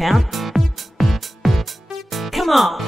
count? Come on.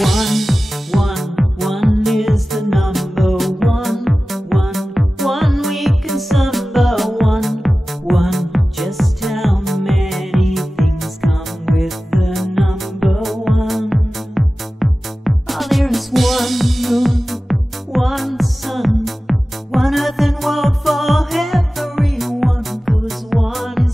One.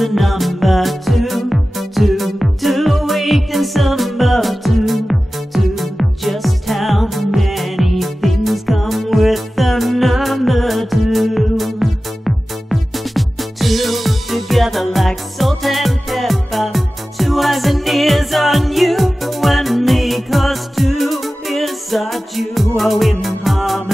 a number two, two, two. We can sum up two, two. Just how many things come with a number two?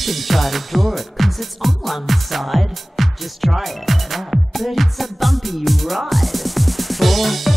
shouldn't try to draw it, cause it's on one side. Just try it out, but it's a bumpy ride. Four,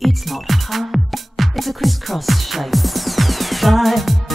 It's not hard, it's a crisscross shape. Bye.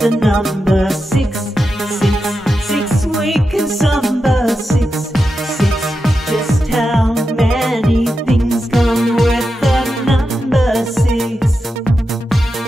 the number six, six, six. We can number six, six. Just how many things come with the number six?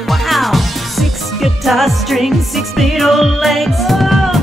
Wow! Six guitar strings, six beetle legs.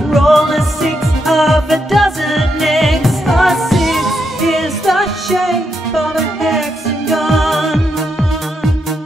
Roll a six of a dozen eggs. A six is the shape of a hexagon.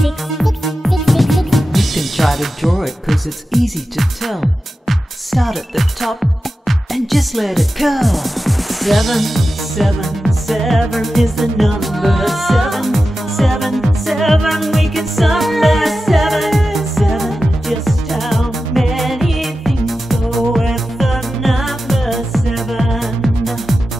Six, six, six, six, six. You can try to draw it it's easy to tell. Start at the top and just let it curl. Seven, seven.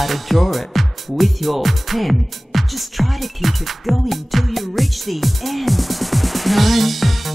try to draw it with your pen. Just try to keep it going till you reach the end.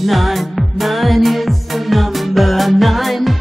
Nine, nine, nine is the number nine.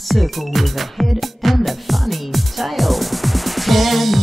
Circle with a head and a funny tail. Ten,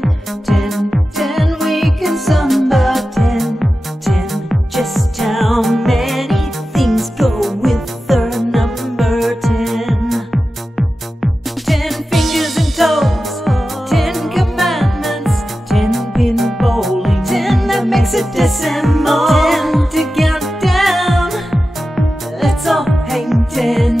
ten.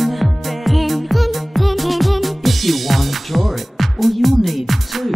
If you want to draw it, well, you'll need two.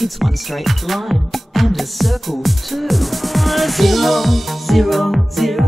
It's one straight line and a circle too. Zero, zero, zero is the number. Zero,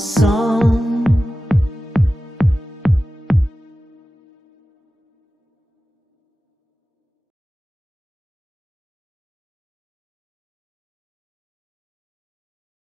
song.